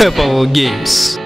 Apple Games.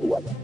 What?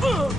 Ugh!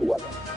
Guadalajara.